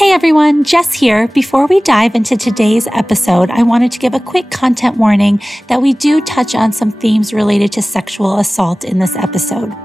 Hey everyone, Jes here. Before we dive into today's episode, I wanted to give a quick content warning that we do touch on some themes related to sexual assault in this episode.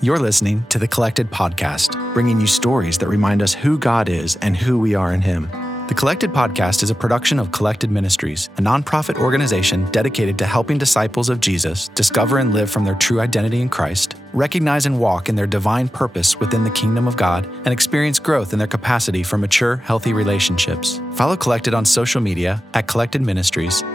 You're listening to the Collected Podcast, bringing you stories that remind us who God is and who we are in Him. The Collected Podcast is a production of Collected Ministries, a nonprofit organization dedicated to helping disciples of Jesus discover and live from their true identity in Christ, recognize and walk in their divine purpose within the kingdom of God, and experience growth in their capacity for mature, healthy relationships. Follow Collected on social media at Collected Ministries,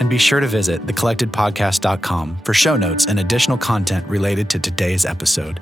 and be sure to visit thecollectedpodcast.com for show notes and additional content related to today's episode.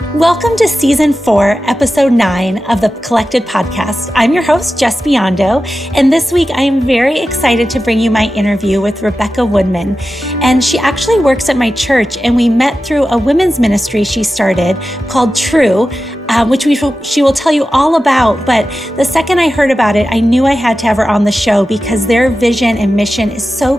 Welcome to season four, episode nine of the Collected Podcast. I'm your host, Jes Biondo, and this week I am very excited to bring you my interview with Rebecca Woodman. And she actually works at my church, and we met through a women's ministry she started called True. Uh, which we, she will tell you all about. But the second I heard about it, I knew I had to have her on the show because their vision and mission is so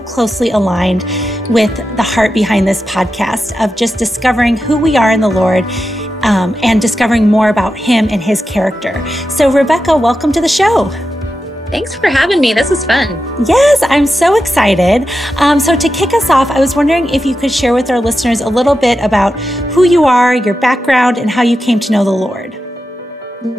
closely aligned with the heart behind this podcast of just discovering who we are in the Lord um, and discovering more about him and his character. So, Rebecca, welcome to the show. Thanks for having me. This was fun. Yes, I'm so excited. Um, so, to kick us off, I was wondering if you could share with our listeners a little bit about who you are, your background, and how you came to know the Lord.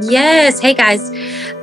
Yes. Hey, guys.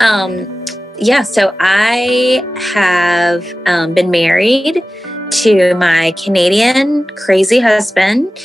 Um, yeah, so I have um, been married to my Canadian crazy husband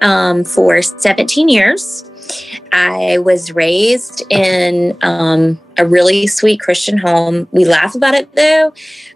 um, for 17 years. I was raised in um, a really sweet Christian home. We laugh about it though,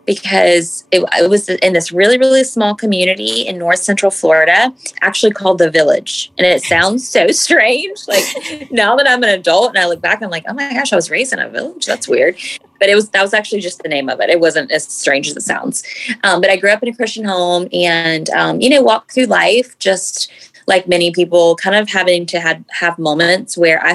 because it, it, was in this really, really small community in North Central Florida, actually called The Village. And it sounds so strange. Like now that I'm an adult and I look back, I'm like, oh my gosh, I was raised in a village. That's weird. But it was that was actually just the name of it. It wasn't as strange as it sounds. Um, but I grew up in a Christian home and um, you know walked through life just like many people, kind of having to have, have moments where I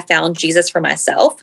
found Jesus for myself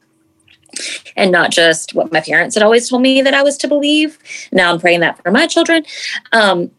and not just what my parents had always told me that I was to believe. Now I'm praying that for my children. Um,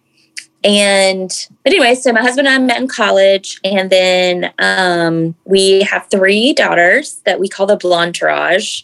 and but anyway, so my husband and I met in college, and then um, we have three daughters that we call the Blontourage.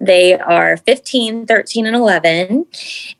They are 15, 13, and 11.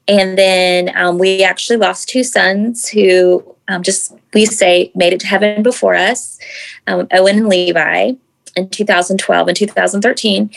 And then um, we actually lost two sons who um, just, we say, made it to heaven before us um, Owen and Levi in 2012 and 2013.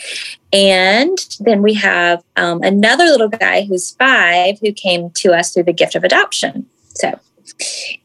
And then we have um, another little guy who's five who came to us through the gift of adoption. So,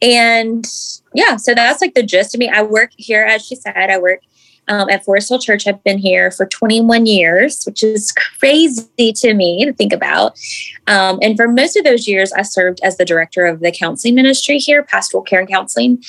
and yeah, so that's like the gist of me. I work here, as she said, I work um, at Forest Hill Church. I've been here for 21 years, which is crazy to me to think about. Um, and for most of those years, I served as the director of the counseling ministry here, pastoral care and counseling.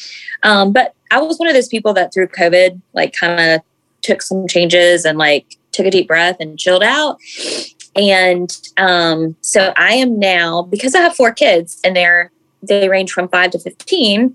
Um, but I was one of those people that through COVID, like, kind of took some changes and like took a deep breath and chilled out. And um, so I am now because I have four kids and they're they range from five to 15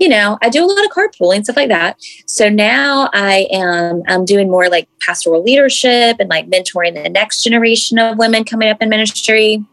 you know, I do a lot of carpooling, stuff like that. So now I am I'm doing more like pastoral leadership and like mentoring the next generation of women coming up in ministry,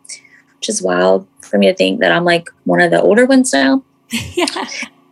which is wild for me to think that I'm like one of the older ones now. yeah.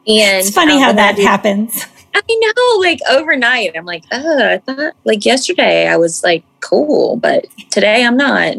And it's funny um, how that happens. I know, like overnight, I'm like, oh, I thought like yesterday I was like cool, but today I'm not.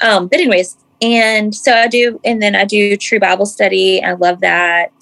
Um, but anyways, and so I do, and then I do true Bible study. I love that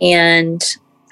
and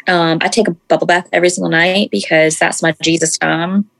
um, I take a bubble bath every single night because that's my Jesus time.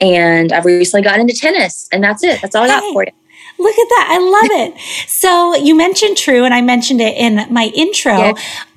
And I've recently gotten into tennis, and that's it. That's all I got for you. Look at that. I love it. so you mentioned True, and I mentioned it in my intro. Yeah.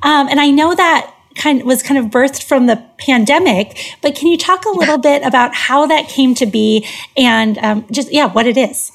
Um, and I know that kind of was kind of birthed from the pandemic, but can you talk a little bit about how that came to be and um, just, yeah, what it is?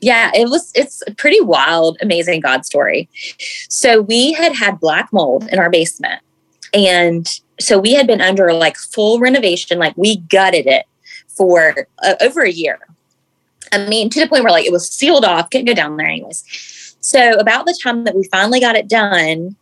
Yeah, it was, it's a pretty wild, amazing God story. So we had had black mold in our basement. And so we had been under like full renovation, like we gutted it for uh, over a year. I mean, to the point where like it was sealed off, couldn't go down there anyways. So about the time that we finally got it done,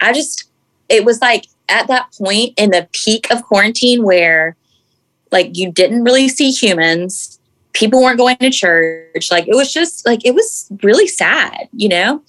I just, it was like at that point in the peak of quarantine where like you didn't really see humans people weren't going to church. Like it was just like it was really sad, you know?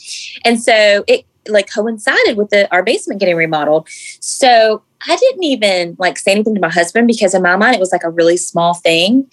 And so it like coincided with the our basement getting remodeled. So I didn't even like say anything to my husband because in my mind it was like a really small thing.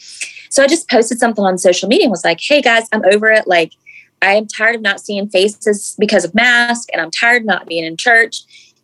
So I just posted something on social media and was like, hey guys, I'm over it. Like, I am tired of not seeing faces because of mask and I'm tired of not being in church.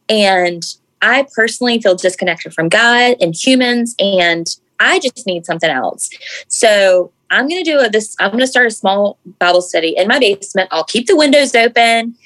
And I personally feel disconnected from God and humans, and I just need something else. So I'm going to do a, this. I'm going to start a small Bible study in my basement. I'll keep the windows open.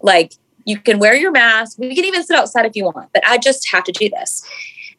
Like you can wear your mask. We can even sit outside if you want, but I just have to do this.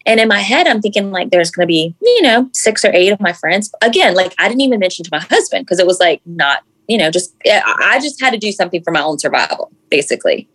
And in my head, I'm thinking like there's going to be, you know, six or eight of my friends. Again, like I didn't even mention to my husband because it was like not, you know, just, I just had to do something for my own survival, basically.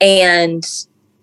And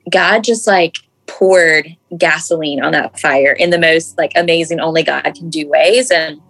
God just like poured gasoline on that fire in the most like amazing, only God can do ways. And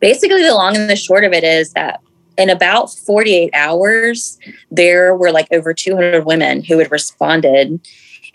basically, the long and the short of it is that in about 48 hours, there were like over 200 women who had responded.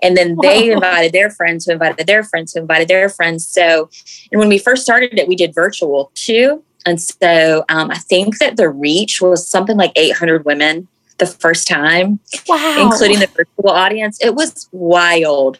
And then they invited their friends who invited their friends who invited their friends. So, and when we first started it, we did virtual too. And so um, I think that the reach was something like 800 women the first time, wow. including the virtual audience. It was wild.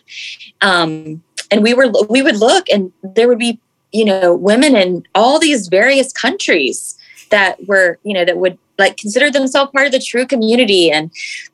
Um, and we were we would look, and there would be you know women in all these various countries that were you know that would like consider themselves part of the true community and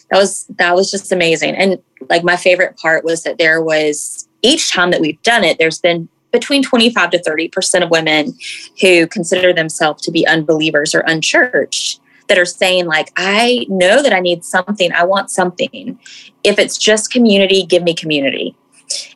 that was that was just amazing and like my favorite part was that there was each time that we've done it there's been between 25 to 30 percent of women who consider themselves to be unbelievers or unchurched that are saying like i know that i need something. I want something. If it's just community give me community.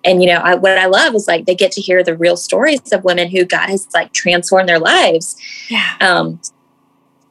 And you know I, what i love is like they get to hear the real stories of women who god has like transformed their lives. Yeah. Um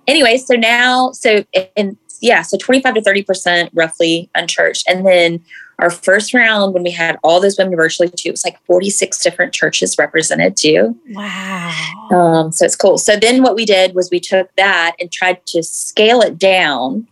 anyway so now so and yeah so 25 to 30 percent roughly unchurched. And then our first round when we had all those women virtually too it was like 46 different churches represented too. Wow. Um, so it's cool. So then what we did was we took that and tried to scale it down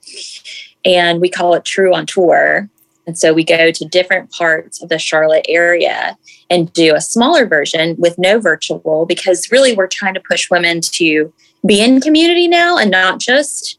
and we call it true on tour. And so we go to different parts of the charlotte area and do a smaller version with no virtual because really we're trying to push women to be in community now and not just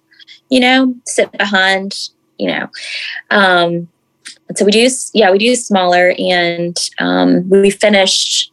you know sit behind you know. Um, so we do, yeah, we do smaller, and um, we finished.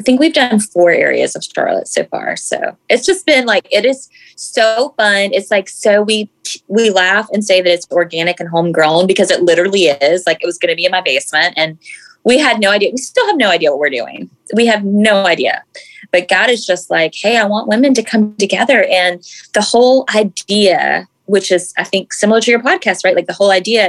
I think we've done four areas of Charlotte so far. So it's just been like it is so fun. It's like so we we laugh and say that it's organic and homegrown because it literally is. Like it was going to be in my basement, and we had no idea. We still have no idea what we're doing. We have no idea. But God is just like, hey, I want women to come together, and the whole idea, which is I think similar to your podcast, right? Like the whole idea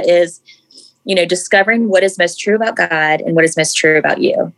is you know, discovering what is most true about God and what is most true about you.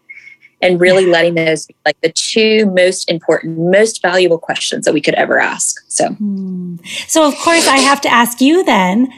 And really yeah. letting those be like the two most important, most valuable questions that we could ever ask. So, hmm. so of course, I have to ask you then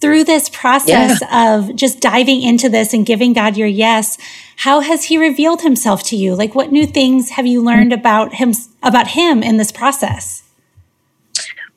through this process yeah. of just diving into this and giving God your yes, how has he revealed himself to you? Like what new things have you learned about him about him in this process?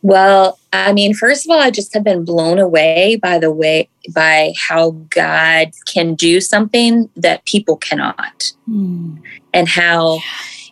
Well, I mean, first of all, I just have been blown away by the way, by how God can do something that people cannot. Mm. And how,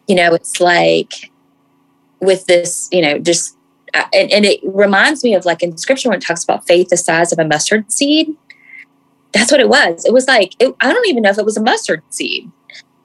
you know, it's like with this, you know, just, uh, and, and it reminds me of like in scripture when it talks about faith the size of a mustard seed. That's what it was. It was like, it, I don't even know if it was a mustard seed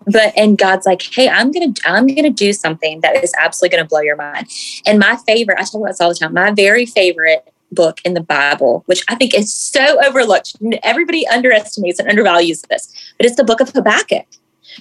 but and god's like hey i'm gonna i'm gonna do something that is absolutely gonna blow your mind. And my favorite i talk about this all the time my very favorite book in the bible which i think is so overlooked everybody underestimates and undervalues this but it's the book of habakkuk.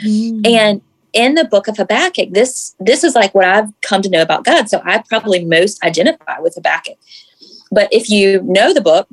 Mm. and in the book of habakkuk this this is like what i've come to know about god so i probably most identify with habakkuk. But if you know the book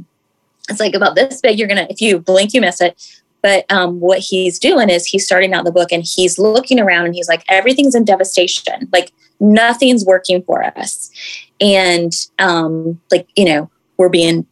it's like about this big you're gonna if you blink you miss it but um, what he's doing is he's starting out the book and he's looking around and he's like, everything's in devastation. Like nothing's working for us. And um, like, you know, we're being,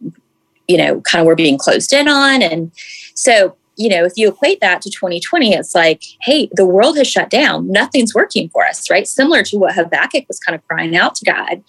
you know, kind of we're being closed in on. And so, you know, if you equate that to 2020, it's like, hey, the world has shut down. Nothing's working for us, right? Similar to what Habakkuk was kind of crying out to God.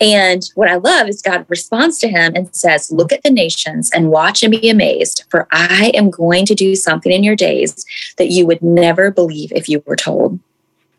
And what I love is God responds to him and says, Look at the nations and watch and be amazed, for I am going to do something in your days that you would never believe if you were told.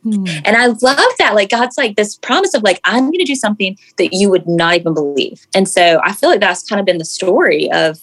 Hmm. And I love that. Like, God's like this promise of, like, I'm going to do something that you would not even believe. And so I feel like that's kind of been the story of,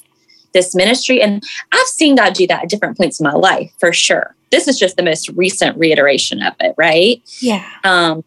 this ministry. And I've seen God do that at different points in my life for sure. This is just the most recent reiteration of it, right? Yeah. Um,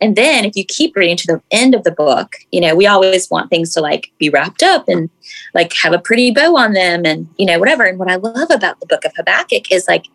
and then if you keep reading to the end of the book, you know, we always want things to like be wrapped up and like have a pretty bow on them and, you know, whatever. And what I love about the book of Habakkuk is like,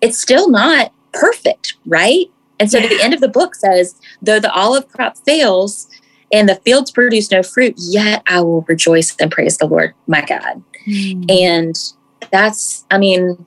it's still not perfect, right? And so yeah. the end of the book says, though the olive crop fails and the fields produce no fruit, yet I will rejoice and praise the Lord, my God. Mm. And that's, I mean,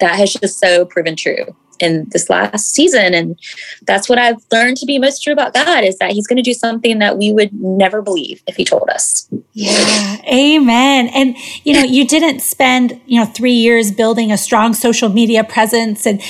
that has just so proven true in this last season. And that's what i've learned to be most true about god is that he's going to do something that we would never believe if he told us. Yeah. Amen. And you know you didn't spend you know three years building a strong social media presence and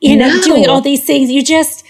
you know no. doing all these things. You just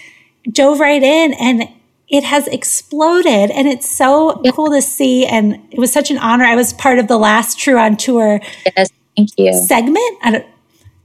dove right in and it has exploded. And it's so yeah. cool to see. And it was such an honor. I was part of the last true on tour yes thank you. segment. I don't,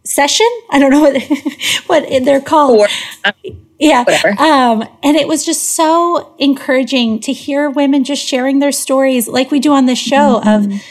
session. I don't know what what they're called. Or, uh, yeah. Um, and it was just so encouraging to hear women just sharing their stories like we do on this show mm-hmm. of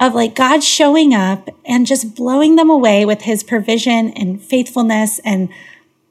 of like God showing up and just blowing them away with his provision and faithfulness and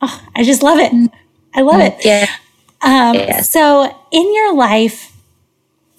oh, I just love it. I love it. Yeah. Um, yeah. so in your life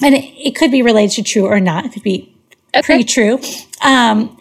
and it, it, could be related to true or not, it could be okay. pretty true. Um,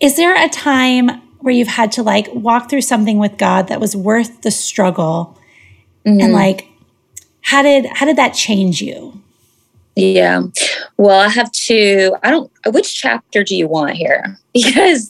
is there a time where you've had to like walk through something with God that was worth the struggle mm-hmm. and like how did how did that change you? Yeah. Well, I have two. I don't which chapter do you want here? Because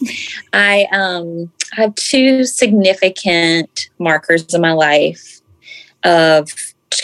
I um I have two significant markers in my life of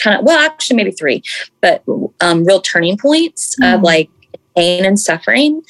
kind of well, actually maybe three, but um real turning points mm. of like pain and suffering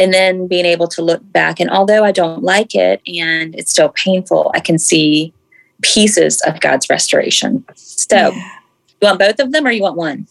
and then being able to look back. And although i don't like it and it's still painful i can see pieces of god's restoration. So yeah. you want both of them or you want one?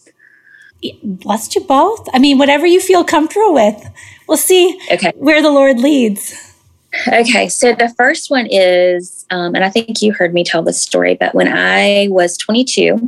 Let's do both. I mean whatever you feel comfortable with. We'll see okay. where the lord leads. Okay so the first one is um, and i think you heard me tell this story but when i was 22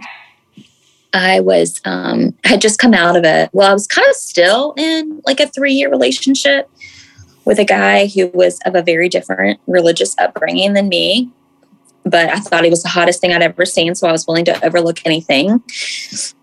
I was um, had just come out of it. Well, I was kind of still in like a three year relationship with a guy who was of a very different religious upbringing than me. But I thought he was the hottest thing I'd ever seen, so I was willing to overlook anything.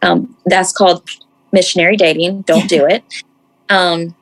Um, that's called missionary dating. Don't do it. Um,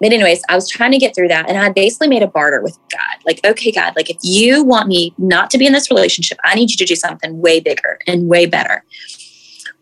but anyways, I was trying to get through that, and I basically made a barter with God. Like, okay, God, like if you want me not to be in this relationship, I need you to do something way bigger and way better.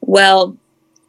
Well,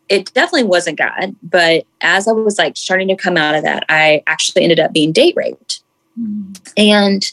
it definitely wasn't God, but as I was like starting to come out of that, I actually ended up being date raped. Mm. And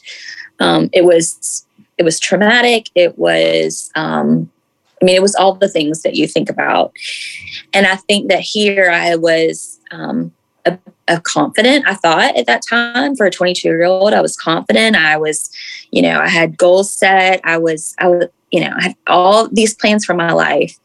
um, it was it was traumatic. It was um, I mean, it was all the things that you think about. And I think that here I was um, a, a confident, I thought at that time for a 22 year old, I was confident. I was, you know, I had goals set. I was, I was, you know, I had all these plans for my life.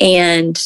And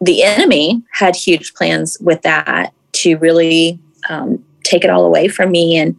the enemy had huge plans with that to really um, take it all away from me. And,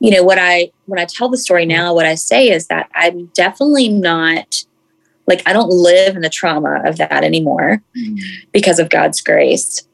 you know, what I, when I tell the story now, what I say is that I'm definitely not like, I don't live in the trauma of that anymore mm-hmm. because of God's grace.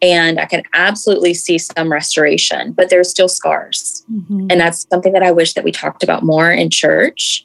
And I can absolutely see some restoration, but there's still scars. Mm-hmm. And that's something that I wish that we talked about more in church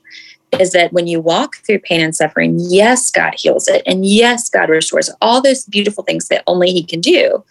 is that when you walk through pain and suffering, yes, God heals it. And yes, God restores all those beautiful things that only He can do.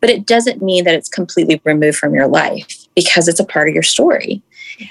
But it doesn't mean that it's completely removed from your life because it's a part of your story.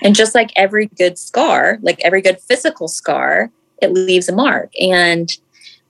And just like every good scar, like every good physical scar, it leaves a mark. And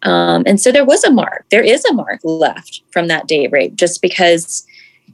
um, and so there was a mark. There is a mark left from that date rape, just because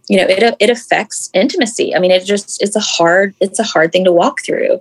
you know it it affects intimacy i mean it just it's a hard it's a hard thing to walk through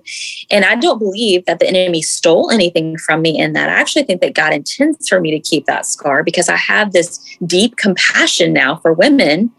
and i don't believe that the enemy stole anything from me in that i actually think that god intends for me to keep that scar because i have this deep compassion now for women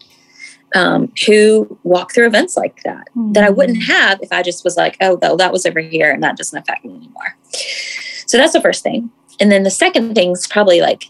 um, who walk through events like that mm-hmm. that i wouldn't mm. have if i just was like oh well, that was over here and that doesn't affect me anymore so that's the first thing and then the second thing is probably like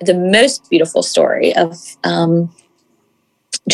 the most beautiful story of um,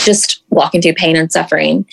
just walking through pain and suffering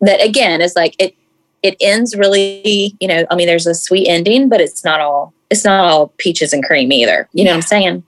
that again is like it it ends really you know i mean there's a sweet ending but it's not all it's not all peaches and cream either. You know what i'm saying?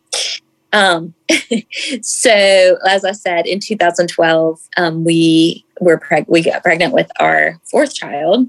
Um, so as I said, in 2012, um, we were preg- we got pregnant with our fourth child,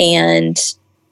and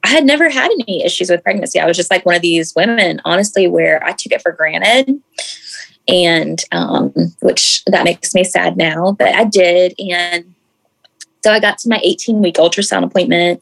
I had never had any issues with pregnancy. I was just like one of these women, honestly, where I took it for granted, and um, which that makes me sad now, but I did, and so I got to my 18 week ultrasound appointment,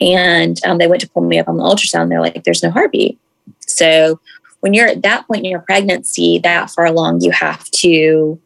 and um, they went to pull me up on the ultrasound. They're like, "There's no heartbeat." So when you're at that point in your pregnancy, that far along, you have to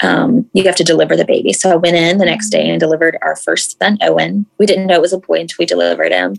um, you have to deliver the baby. So I went in the next day and delivered our first son, Owen. We didn't know it was a boy until we delivered him.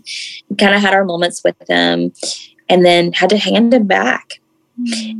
Kind of had our moments with him, and then had to hand him back.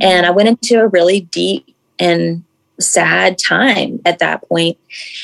And I went into a really deep and sad time at that point.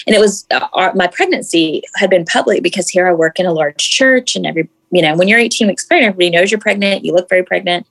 And it was uh, our, my pregnancy had been public because here I work in a large church, and every you know when you're 18 weeks pregnant, everybody knows you're pregnant. You look very pregnant.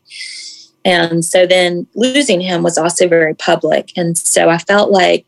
And so then losing him was also very public. And so I felt like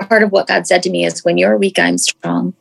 part of what God said to me is when you're weak, I'm strong.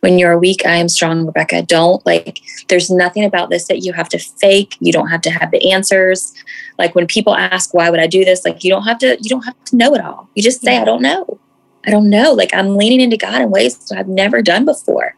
When you're weak, I am strong, Rebecca. Don't like, there's nothing about this that you have to fake. You don't have to have the answers. Like when people ask, why would I do this? Like you don't have to, you don't have to know it all. You just say, yeah. I don't know. I don't know. Like I'm leaning into God in ways that I've never done before.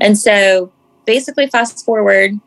And so basically fast forward,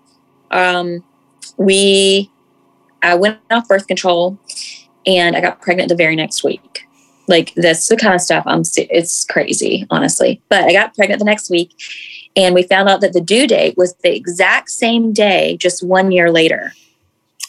um, we I went off birth control and I got pregnant the very next week. Like this, the kind of stuff I'm, it's crazy, honestly. But I got pregnant the next week and we found out that the due date was the exact same day, just one year later.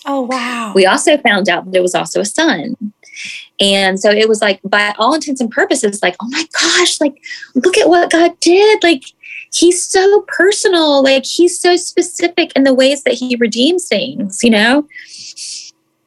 Oh, wow. We also found out that it was also a son. And so it was like, by all intents and purposes, like, oh my gosh, like, look at what God did. Like, he's so personal. Like, he's so specific in the ways that he redeems things, you know?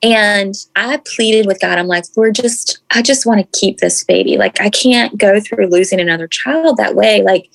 And I pleaded with God. I'm like, Lord, just, I just want to keep this baby. Like, I can't go through losing another child that way. Like,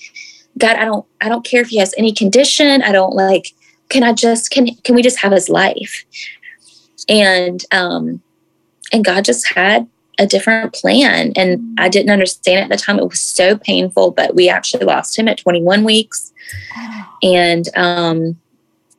God, I don't, I don't care if he has any condition. I don't like, can I just, can, can we just have his life? And, um, and God just had a different plan. And I didn't understand it at the time. It was so painful, but we actually lost him at 21 weeks. And, um,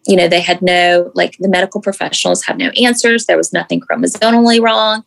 you know, they had no, like the medical professionals had no answers. There was nothing chromosomally wrong.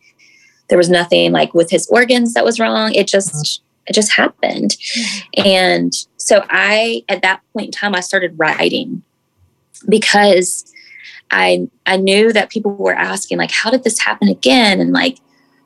There was nothing like with his organs that was wrong. It just, mm-hmm. it just happened. Mm-hmm. And so I, at that point in time, I started writing because I, I knew that people were asking like, how did this happen again? And like,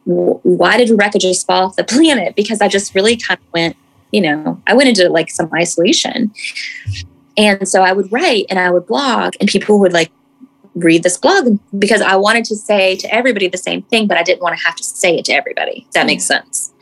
why did Rebecca just fall off the planet? Because I just really kind of went, you know, I went into like some isolation. And so I would write and I would blog, and people would like read this blog because I wanted to say to everybody the same thing, but I didn't want to have to say it to everybody. that makes mm. sense.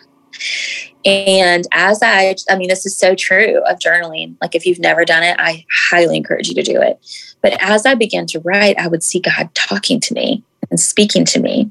And as I, I mean, this is so true of journaling. Like, if you've never done it, I highly encourage you to do it. But as I began to write, I would see God talking to me and speaking to me.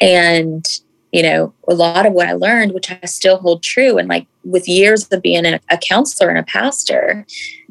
And you know, a lot of what I learned, which I still hold true. And like with years of being a, counselor and a pastor,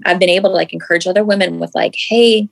I've been able to like encourage other women with like, hey,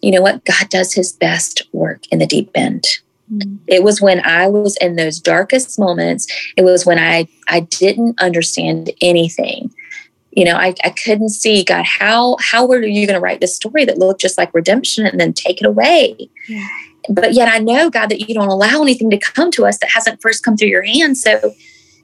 you know what? God does his best work in the deep end. Mm-hmm. It was when I was in those darkest moments, it was when I I didn't understand anything. You know, I, I couldn't see God, how how were you going to write this story that looked just like redemption and then take it away? Yeah but yet I know, God, that you don't allow anything to come to us that hasn't first come through your hands. So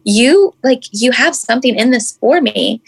you like you have something in this for me.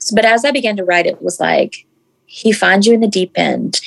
So, but as I began to write, it was like he finds you in the deep end.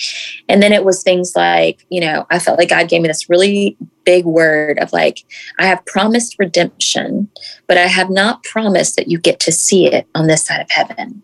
And then it was things like, you know, I felt like God gave me this really big word of like, I have promised redemption, but I have not promised that you get to see it on this side of heaven.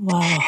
Wow.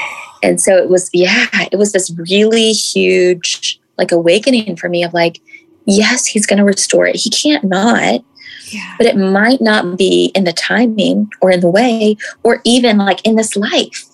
And so it was, yeah, it was this really huge like awakening for me of like, yes, he's going to restore it. He can't not. Yeah. But it might not be in the timing or in the way or even like in this life.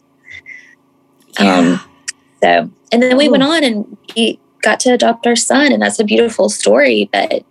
Yeah. Um, so, and then we Ooh. went on and we got to adopt our son, and that's a beautiful story. But,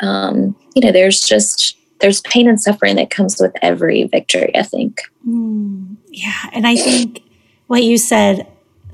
um, you know, there's just, there's pain and suffering that comes with every victory, I think. Mm, yeah. And I think what you said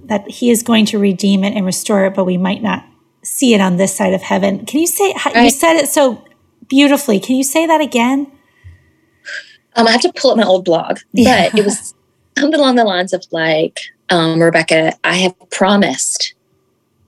that he is going to redeem it and restore it, but we might not see it on this side of heaven. Can you say, right. you said it so beautifully. Can you say that again? Um, I have to pull up my old blog, yeah. but it was something along the lines of like, um, Rebecca, I have promised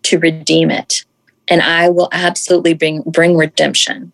to redeem it and I will absolutely bring bring redemption.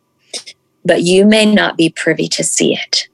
But you may not be privy to see it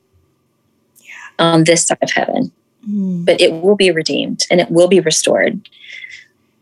yeah. on this side of heaven. Mm. But it will be redeemed and it will be restored.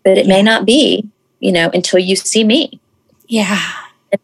But it yeah. may not be, you know, until you see me. Yeah.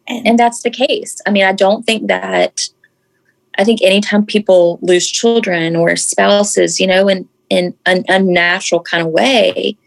And, and that's the case. I mean, I don't think that I think anytime people lose children or spouses, you know, in in an unnatural kind of way,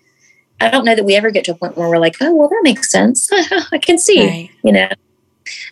I don't know that we ever get to a point where we're like, oh, well, that makes sense. I can see, right. you know.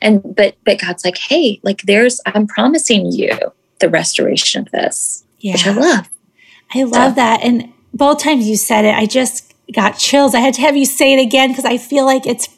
And but but God's like, hey, like there's I'm promising you the restoration of this, yeah. which I love. I love so. that. And both times you said it, I just got chills. I had to have you say it again because I feel like it's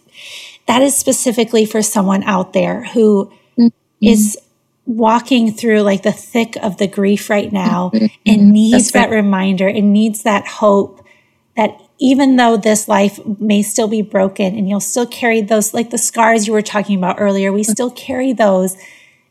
that is specifically for someone out there who mm-hmm. is walking through like the thick of the grief right now mm-hmm. and needs right. that reminder and needs that hope that even though this life may still be broken and you'll still carry those, like the scars you were talking about earlier, we still carry those.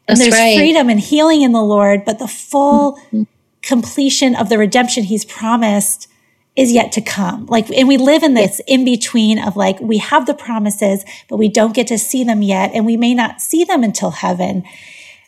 And That's there's right. freedom and healing in the Lord, but the full mm-hmm. Completion of the redemption He's promised is yet to come. Like, and we live in this in between of like, we have the promises, but we don't get to see them yet, and we may not see them until heaven.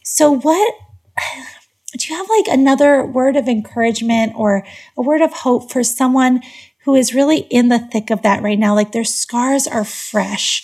So, what do you have like another word of encouragement or a word of hope for someone who is really in the thick of that right now. Like their scars are fresh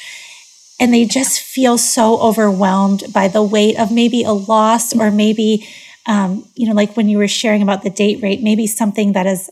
and they just feel so overwhelmed by the weight of maybe a loss or maybe, um, you know, like when you were sharing about the date rate, maybe something that has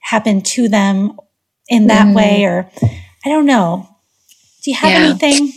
happened to them in that mm. way, or I don't know. Do you have yeah. anything?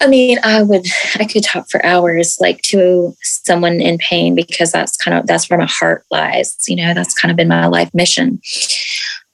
I mean, I would, I could talk for hours, like to someone in pain, because that's kind of, that's where my heart lies. You know, that's kind of been my life mission.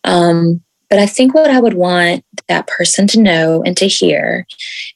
Um, but I think what I would want that person to know and to hear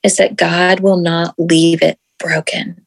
is that God will not leave it broken.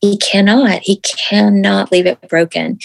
He cannot. He cannot leave it broken.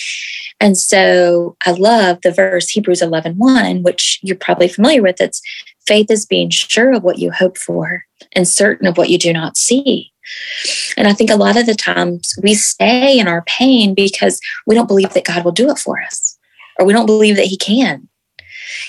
And so I love the verse Hebrews 11 1, which you're probably familiar with. It's faith is being sure of what you hope for and certain of what you do not see. And I think a lot of the times we stay in our pain because we don't believe that God will do it for us or we don't believe that He can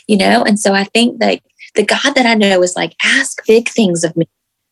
you know? And so I think that the God that I know is like, ask big things of me,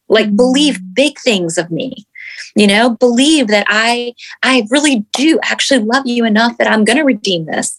like believe big things of me you know believe that i i really do actually love you enough that i'm going to redeem this.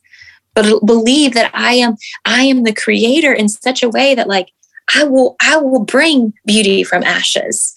But believe that i am i am the creator in such a way that like i will i will bring beauty from ashes.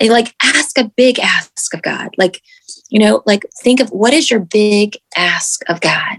And like ask a big ask of god. Like you know like think of what is your big ask of god?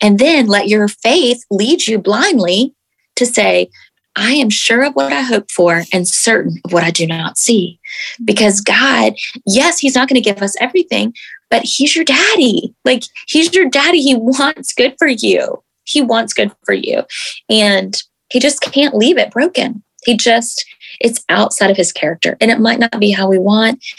And then let your faith lead you blindly to say, I am sure of what I hope for and certain of what I do not see. Because God, yes, He's not going to give us everything, but He's your daddy. Like, He's your daddy. He wants good for you. He wants good for you. And He just can't leave it broken. He just, it's outside of His character. And it might not be how we want,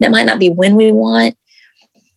and it might not be when we want,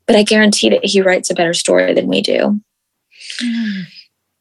but I guarantee that He writes a better story than we do. Mm.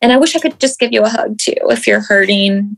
And I wish I could just give you a hug too if you're hurting.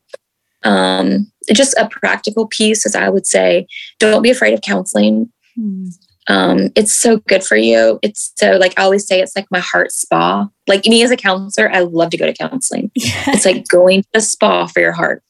Um, just a practical piece is I would say, don't be afraid of counseling. Mm. Um, it's so good for you. It's so like I always say, it's like my heart spa. Like me as a counselor, I love to go to counseling. Yeah. It's like going to a spa for your heart.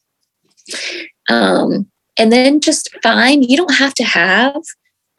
Um, and then just find you don't have to have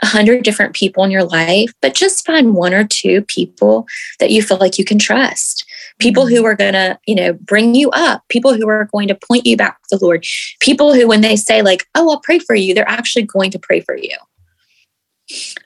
a hundred different people in your life, but just find one or two people that you feel like you can trust. People who are going to, you know, bring you up, people who are going to point you back to the Lord, people who, when they say, like, oh, I'll pray for you, they're actually going to pray for you.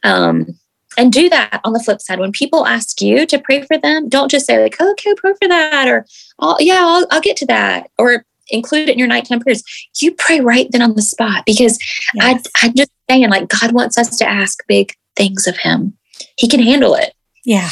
Um, and do that on the flip side. When people ask you to pray for them, don't just say, like, oh, okay, pray for that, or oh, yeah, I'll, I'll get to that. Or include it in your nighttime prayers. You pray right then on the spot because yes. I, I'm just saying, like, God wants us to ask big things of Him. He can handle it. Yeah.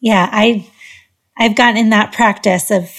Yeah. I, I've gotten in that practice of,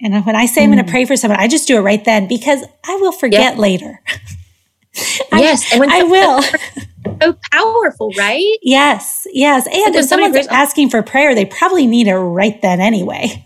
and when I say mm. I'm going to pray for someone, I just do it right then because I will forget yep. later. yes. I, I will. So powerful, right? Yes. Yes. And if someone's asking for prayer, they probably need it right then anyway.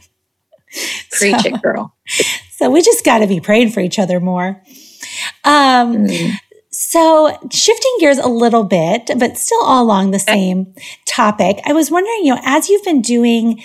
Preach so, it, girl. So we just got to be praying for each other more. Um, mm. So shifting gears a little bit, but still all along the same topic, I was wondering, you know, as you've been doing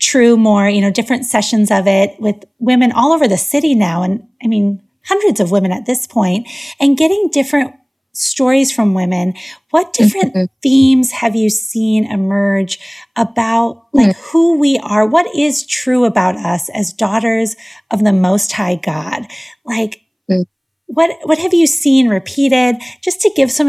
True more, you know, different sessions of it with women all over the city now, and I mean, hundreds of women at this point and getting different stories from women. What different mm-hmm. themes have you seen emerge about like mm-hmm. who we are? What is true about us as daughters of the most high God? Like, mm-hmm. what, what have you seen repeated just to give some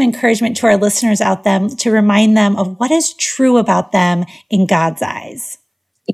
encouragement to our listeners out them to remind them of what is true about them in God's eyes?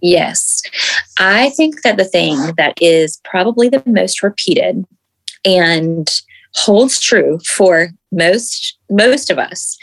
Yes. I think that the thing that is probably the most repeated and holds true for most most of us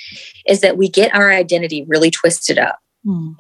is that we get our identity really twisted up. Mm.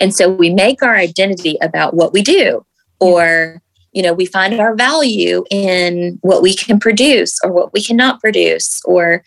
And so we make our identity about what we do or you know we find our value in what we can produce or what we cannot produce or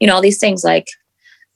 you know all these things like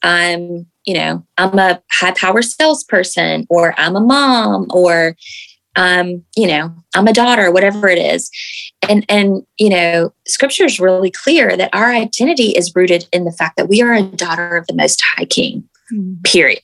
i'm you know i'm a high power salesperson or i'm a mom or um, you know, I'm a daughter, whatever it is. And and you know, scripture is really clear that our identity is rooted in the fact that we are a daughter of the most high king. Mm. Period.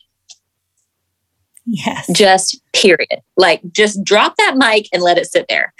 Yes. Just period. Like just drop that mic and let it sit there.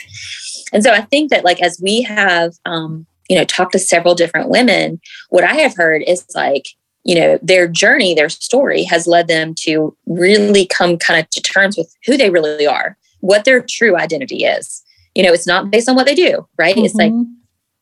And so I think that like as we have um, you know, talked to several different women, what I have heard is like, you know, their journey, their story has led them to really come kind of to terms with who they really are what their true identity is. You know, it's not based on what they do, right? Mm-hmm. It's like, mm-hmm.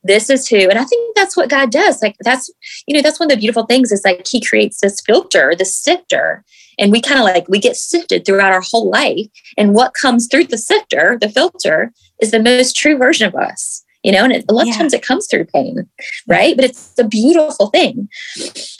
this is who, and I think that's what God does. Like, that's, you know, that's one of the beautiful things is like He creates this filter, this sifter, and we kind of like, we get sifted throughout our whole life. And what comes through the sifter, the filter, is the most true version of us you know, and it, a lot yeah. of times it comes through pain, right? But it's a beautiful thing.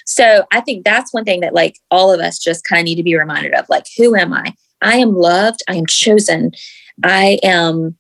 So I think that's one thing that like all of us just kind of need to be reminded of like, who am I? I am loved, I am chosen, I am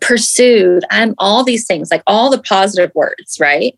pursued, I'm all these things, like all the positive words, right?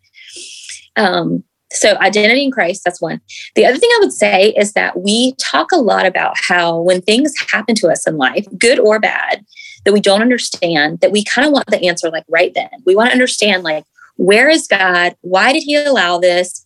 Um, so identity in Christ, that's one. The other thing I would say is that we talk a lot about how when things happen to us in life, good or bad, that we don't understand, that we kind of want the answer like right then. We want to understand like, where is God? Why did he allow this?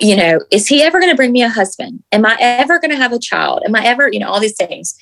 you know, is he ever going to bring me a husband? Am I ever going to have a child? Am I ever, you know, all these things.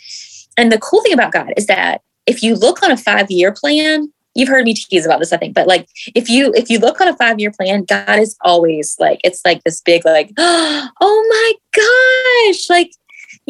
And the cool thing about God is that if you look on a five year plan, you've heard me tease about this, I think, but like if you if you look on a five year plan, God is always like it's like this big like, oh my gosh, like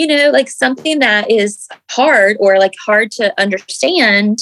you know, like something that is hard or like hard to understand.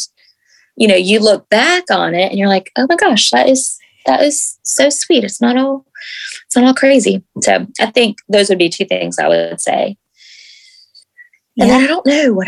You know, you look back on it and you're like, oh my gosh, that is that is so sweet. It's not all it's not all crazy. So I think those would be two things I would say. And then I don't know what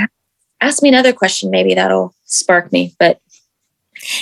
ask me another question, maybe that'll spark me. But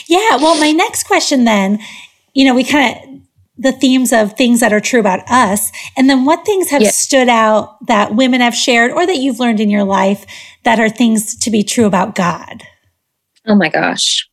yeah, well, my next question then, you know, we kind of the themes of things that are true about us, and then what things have yeah. stood out that women have shared or that you've learned in your life that are things to be true about God. Oh my gosh.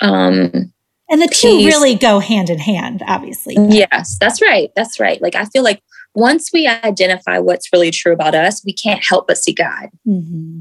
Um, and the two really go hand in hand, obviously. Yes, that's right. That's right. Like, I feel like once we identify what's really true about us, we can't help but see God. Mm-hmm.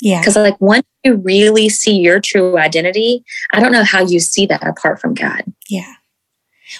Yeah. Because, like, once you really see your true identity, I don't know how you see that apart from God. Yeah.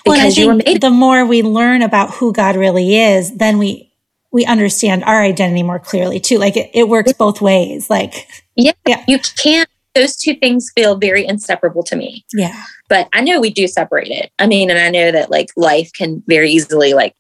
Well, I think the more we learn about who God really is, then we we understand our identity more clearly too. Like it, it works both ways. Like yeah, yeah, you can't those two things feel very inseparable to me. Yeah. But I know we do separate it. I mean, and I know that like life can very easily like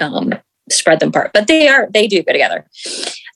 um spread them apart, but they are they do go together.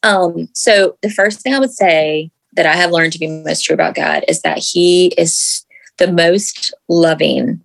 Um, so the first thing I would say that I have learned to be most true about God is that He is the most loving.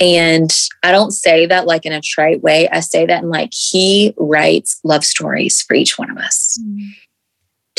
And I don't say that like in a trite way. I say that in like He writes love stories for each one of us. Mm.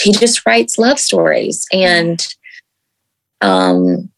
He just writes love stories. And um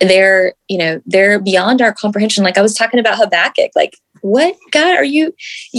they're you know they're beyond our comprehension. Like i was talking about habakkuk like what god are you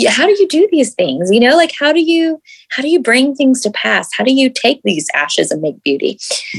how do you do these things? You know like how do you how do you bring things to pass? How do you take these ashes and make beauty?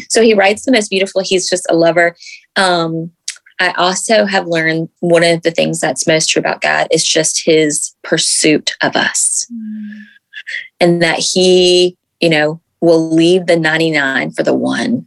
So he writes the most beautiful. He's just a lover. Um i also have learned one of the things that's most true about god is just his pursuit of us mm. and that he you know, will leave the 99 for the one.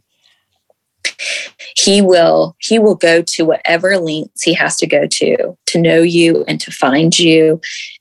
He will he will go to whatever lengths he has to go to to know you and to find you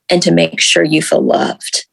and to make sure you feel loved.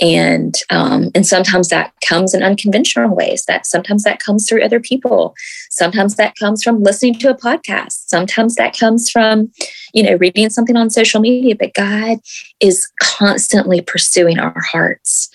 And um, and sometimes that comes in unconventional ways that sometimes that comes through other people. Sometimes that comes from listening to a podcast. Sometimes that comes from you know reading something on social media. But god is constantly pursuing our hearts.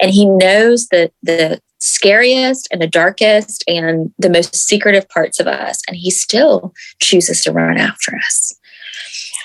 And he knows that the scariest and the darkest and the most secretive parts of us. And he still chooses to run after us.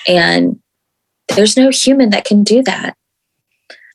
And there's no human that can do that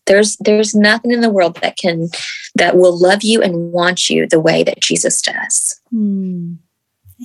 there's there's nothing in the world that can that will love you and want you the way that jesus does hmm.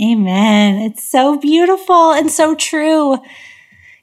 amen it's so beautiful and so true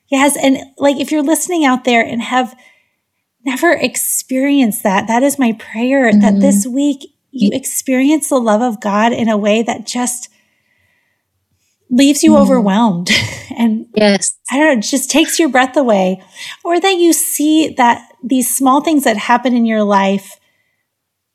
yes and like if you're listening out there and have never experienced that that is my prayer mm-hmm. that this week you experience the love of god in a way that just leaves you mm. overwhelmed and yes i don't know just takes your breath away or that you see that these small things that happen in your life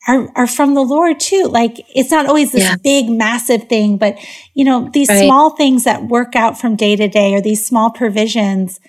are, are from the lord too like it's not always this yeah. big massive thing but you know these right. small things that work out from day to day or these small provisions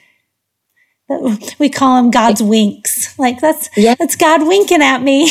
that we call them god's winks like that's yeah. that's god winking at me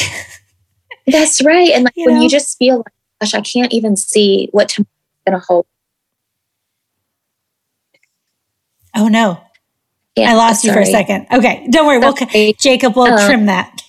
that's right and like you when know? you just feel like gosh i can't even see what tomorrow's gonna hold Oh no. Yeah, I lost you for a second. Okay. Don't worry. We'll, Jacob will um, trim that.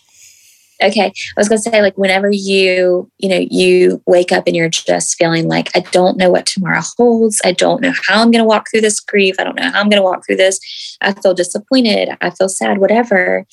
Okay. I was going to say, like, whenever you, you know, you wake up and you're just feeling like, I don't know what tomorrow holds. I don't know how I'm going to walk through this grief. I don't know how I'm going to walk through this. I feel disappointed. I feel sad, whatever,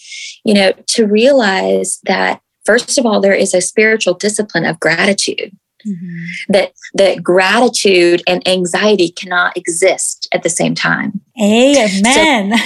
you know, to realize that, first of all, there is a spiritual discipline of gratitude. Mm-hmm. That that gratitude and anxiety cannot exist at the same time. Amen. So,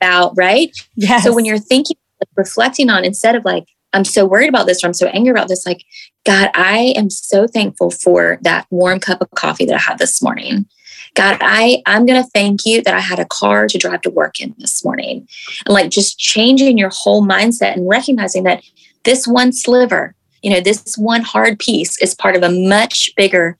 about right. Yes. So when you're thinking, reflecting on, instead of like, I'm so worried about this or I'm so angry about this, like, God, I am so thankful for that warm cup of coffee that I had this morning. God, I, I'm going to thank you that I had a car to drive to work in this morning. And like just changing your whole mindset and recognizing that this one sliver you know, this one hard piece is part of a much bigger,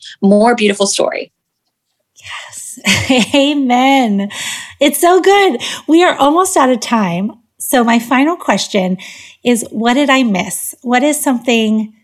more beautiful story. Yes. Amen. It's so good. We are almost out of time. So, my final question is what did I miss? What is something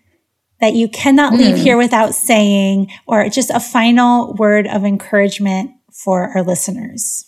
that you cannot leave mm. here without saying, or just a final word of encouragement for our listeners?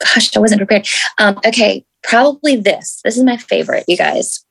Gosh, I wasn't prepared. Um, okay, probably this. This is my favorite, you guys.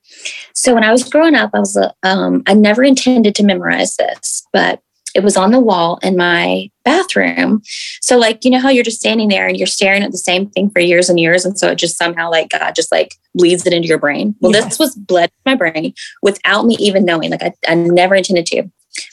So when I was growing up, I was um, I never intended to memorize this, but it was on the wall in my bathroom. So like you know how you're just standing there and you're staring at the same thing for years and years, and so it just somehow like God just like bleeds it into your brain. Well, yes. this was bled my brain without me even knowing. Like I, I never intended to,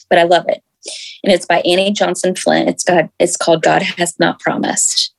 but I love it. And it's by Annie Johnson Flint. It's God. It's called God Has Not Promised.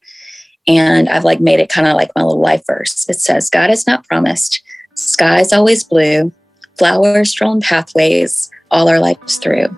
And I've like made it kind of like my little life verse. It says, God has not promised Skies always blue, flowers strewn pathways all our lives through.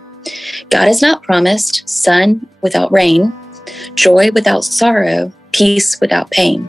God has not promised sun without rain, joy without sorrow, peace without pain.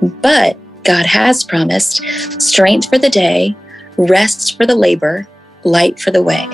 But God has promised strength for the day, rest for the labor, light for the way,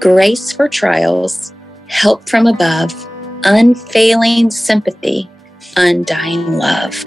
grace for trials, help from above, unfailing sympathy, undying love.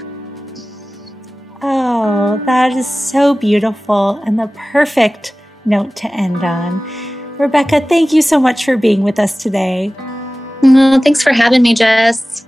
That is so beautiful and the perfect note to end on. Rebecca, thank you so much for being with us today. Oh, thanks for having me, Jes.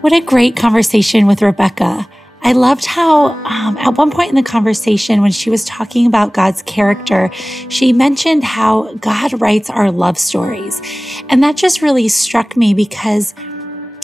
What a great conversation with Rebecca. I loved how, um, at one point in the conversation, when she was talking about God's character, she mentioned how God writes our love stories. And that just really struck me because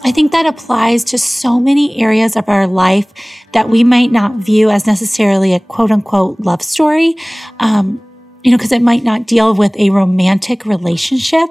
I think that applies to so many areas of our life that we might not view as necessarily a quote unquote love story. Um, you know, because it might not deal with a romantic relationship,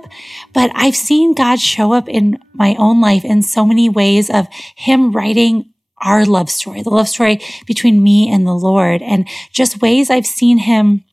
but I've seen God show up in my own life in so many ways of Him writing our love story, the love story between me and the Lord, and just ways I've seen Him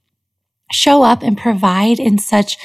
show up and provide in such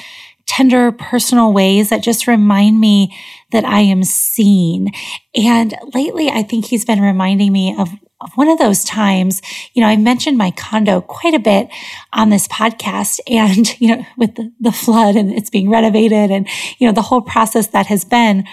tender, personal ways that just remind me that I am seen. And lately, I think he's been reminding me of one of those times, you know, I mentioned my condo quite a bit on this podcast and, you know, with the, the flood and it's being renovated and, you know, the whole process that has been.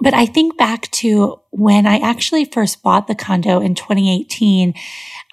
but I think back to when I actually first bought the condo in 2018.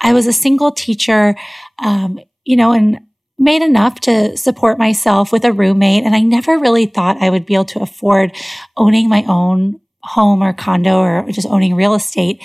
I was a single teacher, um, you know, and made enough to support myself with a roommate. And I never really thought I would be able to afford owning my own home or condo or just owning real estate.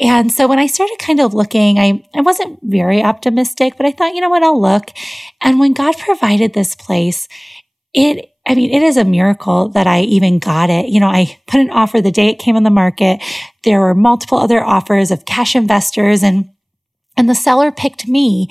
And so when I started kind of looking, I, I wasn't very optimistic, but I thought, you know what, I'll look. And when God provided this place, it, I mean, it is a miracle that I even got it. You know, I put an offer the day it came on the market. There were multiple other offers of cash investors and, and the seller picked me.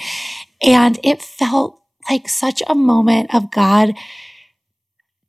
And it felt like such a moment of God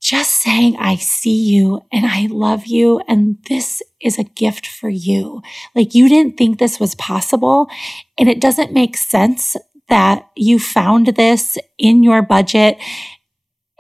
just saying, I see you and I love you. And this is a gift for you. Like you didn't think this was possible. And it doesn't make sense that you found this in your budget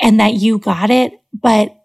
and that you got it. But,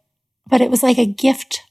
but it was like a gift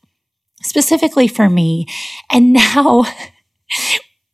specifically for me. And now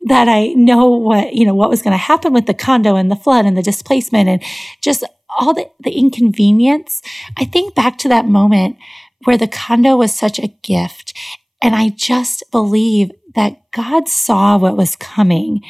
that I know what, you know, what was going to happen with the condo and the flood and the displacement and just all the, the inconvenience, I think back to that moment where the condo was such a gift. And I just believe that God saw what was coming.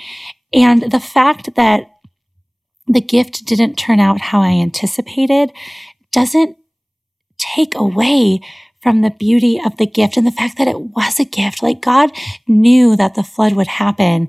And the fact that the gift didn't turn out how I anticipated doesn't take away from the beauty of the gift and the fact that it was a gift. Like God knew that the flood would happen.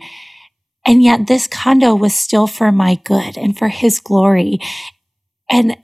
And yet this condo was still for my good and for his glory. And,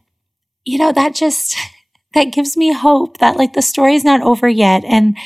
you know, that just, that gives me hope that like the story's not over yet. And,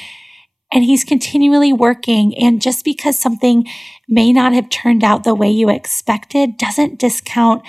and he's continually working. And just because something may not have turned out the way you expected doesn't discount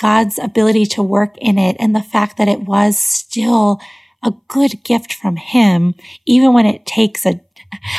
God's ability to work in it and the fact that it was still a good gift from him, even when it takes a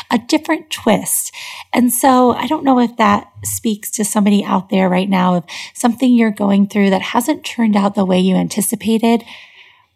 a different twist. And so I don't know if that speaks to somebody out there right now of something you're going through that hasn't turned out the way you anticipated.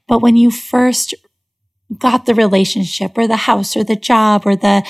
But when you first got the relationship or the house or the job or the,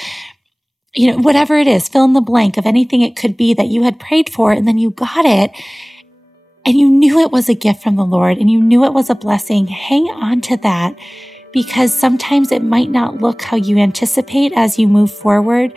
you know, whatever it is, fill in the blank of anything it could be that you had prayed for and then you got it and you knew it was a gift from the Lord and you knew it was a blessing, hang on to that because sometimes it might not look how you anticipate as you move forward,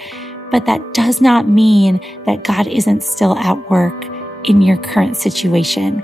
but that does not mean that God isn't still at work in your current situation.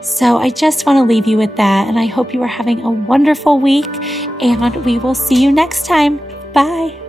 So I just want to leave you with that. And I hope you are having a wonderful week and we will see you next time. Bye.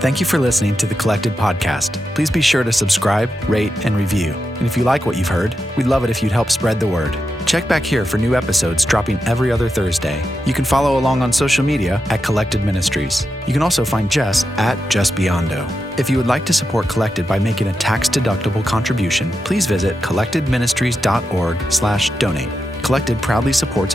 Thank you for listening to the Collected Podcast. Please be sure to subscribe, rate, and review. And if you like what you've heard, we'd love it if you'd help spread the word. Check back here for new episodes dropping every other Thursday. You can follow along on social media at Collected Ministries. You can also find Jes at Jes Biondo. If you would like to support Collected by making a tax-deductible contribution, please visit collectedministries.org/donate. Collected proudly supports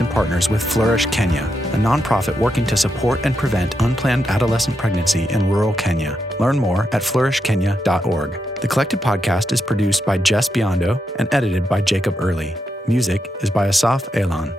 and partners with Flourish Kenya, a nonprofit working to support and prevent unplanned adolescent pregnancy in rural Kenya. Learn more at flourishkenya.org. The Collected podcast is produced by Jes Biondo and edited by Jacob Early. Music is by Asaf Elon.